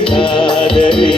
ಕಾದಲಿ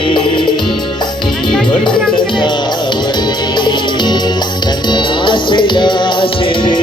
ಇವನು ನಾಮನೆ ನನ್ನ ಆಸೆಯ ಆಸೆರೆ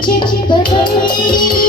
Check, check, check, check.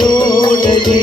ನೋಡಲಿ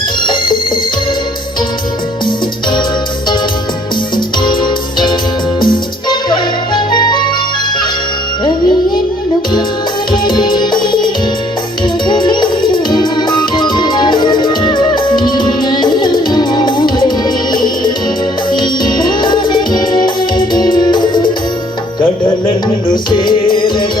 ಕಡಲನ್ನು ಸೇರನ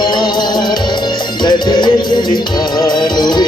ನದಿಯಲ್ಲಿ ಕಾಣುವೆ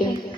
thinking.